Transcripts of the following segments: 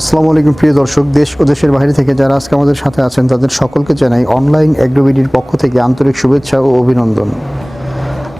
আসসালামু আলাইকুম প্রিয় দর্শক, দেশ ও দেশের বাইরে থেকে যারা আজকে আমাদের সাথে আছেন, তাদের সকলকে জানাই অনলাইন অ্যাগ্রোবিডির পক্ষ থেকে আন্তরিক শুভেচ্ছা ও অভিনন্দন।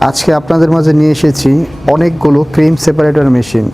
আজকে আপনাদের মাঝে নিয়ে এসেছি অনেকগুলো ক্রিম সেপারেটর মেশিন।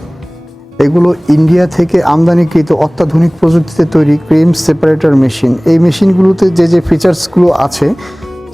এগুলো ইন্ডিয়া থেকে আমদানিকৃত অত্যাধুনিক প্রযুক্তিতে তৈরি ক্রিম সেপারেটর মেশিন। এই মেশিনগুলোতে যে যে ফিচার্সগুলো আছে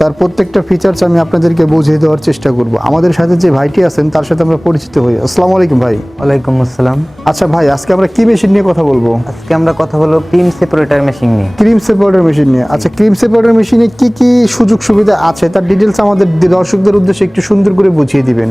তার প্রত্যেকটা ফিচার্স আমি আপনাদেরকে বুঝিয়ে দেওয়ার চেষ্টা করব। আমাদের সাথে যে ভাইটি আছেন তার সাথে আমরা পরিচিত হই। আসসালামু আলাইকুম ভাই। ওয়ালাইকুম আসসালাম। আচ্ছা ভাই আজকে আমরা কি মেশিন নিয়ে কথা বলব? আজকে আমরা কথা বলব ক্রিম সেপারেটর মেশিন নিয়ে। ক্রিম সেপারেটর মেশিন নিয়ে। আচ্ছা ক্রিম সেপারেটর মেশিনে কি কি সুযোগ সুবিধা আছে? তার ডিটেলস আমাদের দর্শকদের উদ্দেশ্যে একটু সুন্দর করে বুঝিয়ে দিবেন।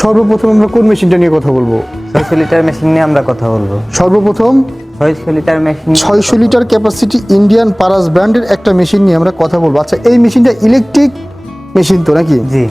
সর্বপ্রথম আমরা কোন মেশিনটা নিয়ে কথা বলব? ছয়শো লিটার মেশিন নিয়ে আমরা কথা বলব। সর্বপ্রথম ছয়শো লিটার মেশিন। ছয়শো লিটার ক্যাপাসিটি ইন্ডিয়ান পারাস ব্র্যান্ডের একটা মেশিন নিয়ে আমরা কথা বলব। আচ্ছা এই মেশিনটা ইলেকট্রিক মেশিন তো নাকি? জি।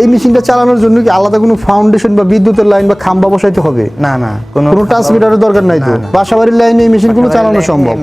এই মেশিনটা চালানোর জন্য কি আলাদা কোনো ফাউন্ডেশন বা বিদ্যুতের লাইন বা খাম্বা বসাইতে হবে? না না কোনো কোনো ট্রান্সমিটারের দরকার নাই তো। বাসাবাড়ির লাইনে এই মেশিনগুলো চালানো সম্ভব।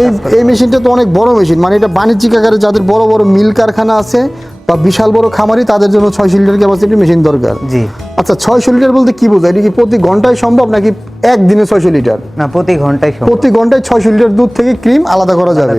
এই এই মেশিনটা তো অনেক বড় মেশিন মানে এটা বাণিজ্যিক আকারে যাদের বড় বড় মিল কারখানা আছে বা বিশাল বড় খামারি তাদের জন্য ছয়শো লিটার ক্যাপাসিটির মেশিন দরকার। জি। আচ্ছা ছয়শো লিটার বলতে কি বোঝায়? এটা কি প্রতি ঘন্টায় সম্ভব নাকি একদিনে ছয়শো লিটার না প্রতি ঘন্টায় সম্ভব। প্রতি ঘন্টায় ছয়শো লিটার দুধ থেকে ক্রিম আলাদা করা যাবে।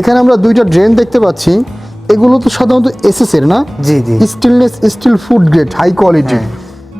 এখানে আমরা দুইটা ড্রেন দেখতে পাচ্ছি। এগুলো তো সাধারণত এসএস এর না? জি জি। Stainless steel food grade high quality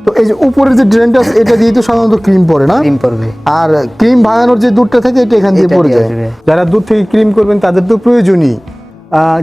তো এই যে উপরের যে ড্রেনটা এটা দিয়ে তো সাধারণত ক্রিম পড়ে না? ক্রিম পড়বে। আর ক্রিম ভাঙানোর যে দুধটা থাকে এটা এখান দিয়ে পড়ে যায়। যারা দুধ থেকে ক্রিম করবেন তাদের তো প্রয়োজনই।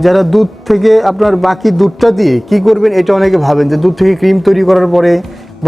যারা দুধ থেকে আপনার বাকি দুধটা দিয়ে কি করবেন, এটা অনেকে ভাবেন যে দুধ থেকে ক্রিম তৈরি করার পরে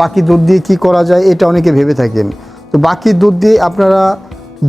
বাকি দুধ দিয়ে কি করা যায়, এটা অনেকে ভেবে থাকেন। তো বাকি দুধ দিয়ে আপনারা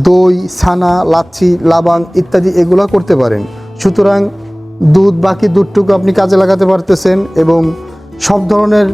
দই, ছানা, লাচ্ছি, লাবাং ইত্যাদি এগুলা করতে পারেন। সুতরাং দুধ, বাকি দুধটুকু আপনি কাজে লাগাতে পারতেছেন এবং সব ধরনের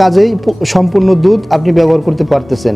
কাজেই সম্পূর্ণ দুধ আপনি ব্যবহার করতে পারতেছেন।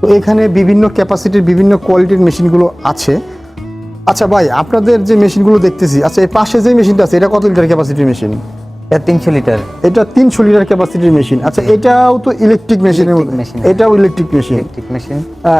তো এখানে বিভিন্ন ক্যাপাসিটির বিভিন্ন কোয়ালিটির মেশিনগুলো আছে। আচ্ছা ভাই আপনাদের যে মেশিনগুলো দেখতেছি আচ্ছা এই পাশে যে মেশিনটা আছে এটা কত লিটার ক্যাপাসিটির মেশিন? এটা তিনশো লিটার। এটা তিনশো লিটার ক্যাপাসিটির মেশিন। আচ্ছা এটাও তো ইলেকট্রিক মেশিনের Electric এটাও ইলেকট্রিক মেশিন ইলেকট্রিক মেশিন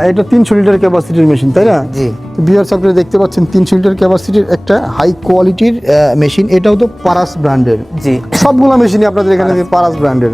এটা তিনশো লিটার ক্যাপাসিটির মেশিন তাই না? জি। বিহার আপনারা দেখতে পাচ্ছেন তিনশো লিটার ক্যাপাসিটির একটা হাই কোয়ালিটির মেশিন এটাও তো পারাস ব্র্যান্ডের জি। সবগুলো মেশিনই আপনাদের এখানে পারাস ব্র্যান্ডের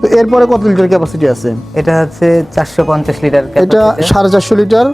তো এরপরে কত লিটার ক্যাপাসিটি আছে? এটা হচ্ছে চারশো পঞ্চাশ লিটার এটা সাড়ে চারশো লিটার।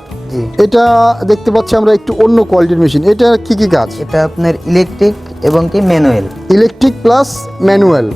এটা দেখতে পাচ্ছি আমরা একটু অন্য কোয়ালিটির মেশিন। এটা কি কি কাজ? এটা আপনার ইলেকট্রিক এবং কি ম্যানুয়াল ইলেকট্রিক প্লাস ম্যানুয়াল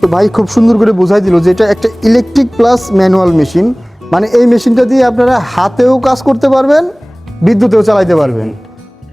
তো ভাই খুব সুন্দর করে বোঝাই দিল যে এটা একটা ইলেকট্রিক প্লাস ম্যানুয়াল মেশিন মানে এই মেশিনটা দিয়ে আপনারা হাতেও কাজ করতে পারবেন বিদ্যুতেও চালাইতে পারবেন।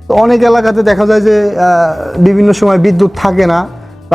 তো অনেক এলাকাতে দেখা যায় যে বিভিন্ন সময় বিদ্যুৎ থাকে না।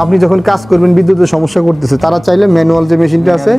আপনি যখন কাজ করবেন বিদ্যুতের সমস্যা করতেছে তারা চাইলে ম্যানুয়াল যে মেশিনটা আছে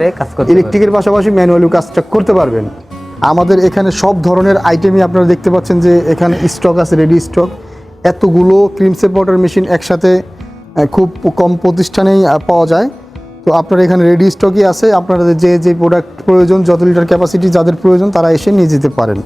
ইলেকট্রিকের পাশাপাশি ম্যানুয়ালিও কাজটা করতে পারবেন। আমাদের এখানে সব ধরনের আইটেমই আপনারা দেখতে পাচ্ছেন যে এখানে স্টক আছে রেডি স্টক এতগুলো ক্রিম সেপারেটর মেশিন একসাথে খুব কম প্রতিষ্ঠানেই পাওয়া যায়। তো আপনার এখানে রেডি স্টকই আছে। আপনাদের যে যে প্রোডাক্ট প্রয়োজন, যত লিটার ক্যাপাসিটি যাদের প্রয়োজন, তারা এসে নিয়ে যেতে পারেন।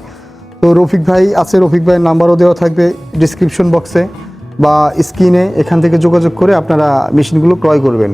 তো রফিক ভাই আছে, রফিক ভাইয়ের নাম্বারও দেওয়া থাকবে ডিসক্রিপশন বক্সে বা স্ক্রিনে এখান থেকে যোগাযোগ করে আপনারা মেশিনগুলো ক্রয় করবেন।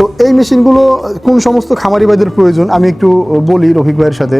তো এই মেশিনগুলো কোন সমস্ত খামারি ভাইদের প্রয়োজন, আমি একটু বলি রফিক ভাইয়ের সাথে।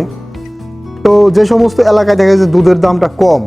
তো যে সমস্ত এলাকায় দেখা যায় যে দুধের দামটা কম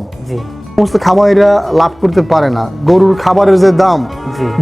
সমস্ত খামারিরা লাভ করতে পারে না। গরুর খাবারের যে দাম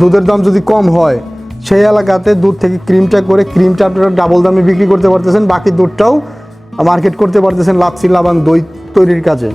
দুধের দাম যদি কম হয় সেই এলাকাতে দুধ থেকে ক্রিমটা করে ক্রিমটা আপনারা ডাবল দামে বিক্রি করতে পারতেছেন বাকি দুধটাও মার্কেট করতে পারতেছেন লাচ্ছি লাবান দই তৈরির কাজে।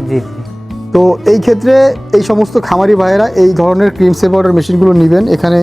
তো এই ক্ষেত্রে এই সমস্ত খামারি ভাইয়েরা এই ধরনের ক্রিম সেপারেটর মেশিনগুলো নেবেন। এখানে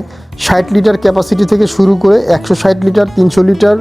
ষাট লিটার ক্যাপাসিটি থেকে শুরু করে একশো ষাট লিটার তিনশো লিটার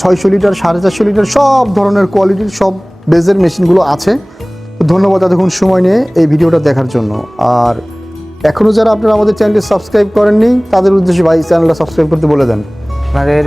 ছয়শো লিটার সাড়ে চারশো লিটার সব ধরনের কোয়ালিটির সব বেজের মেশিনগুলো আছে। ধন্যবাদ এতক্ষণ সময় নিয়ে এই ভিডিওটা দেখার জন্য। আর এখনও যারা আপনারা আমাদের চ্যানেলটি সাবস্ক্রাইব করেননি তাদের উদ্দেশ্যে ভাই চ্যানেলটা সাবস্ক্রাইব করতে বলে দেন। আপনাদের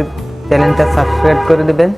চ্যানেলটা সাবস্ক্রাইব করে দেবেন।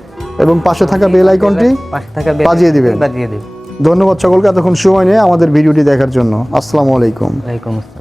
এবং পাশে থাকা বেল আইকনটি পাশে থাকা বাজিয়ে দিবেন। বাজিয়ে দিবেন। ধন্যবাদ সকলকে এতক্ষণ সময় নিয়ে আমাদের ভিডিওটি দেখার জন্য। আসসালামু আলাইকুম। ওয়ালাইকুম আসসালাম।